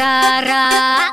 ra ra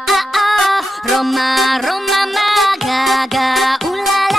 ah, ah, Roma Roma 마가가 울라라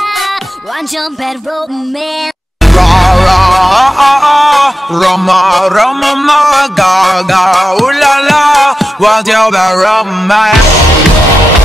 완전 bad romance Ra ra ah, ah, Roma Roma ma ga ga ooh la la, your bad romance?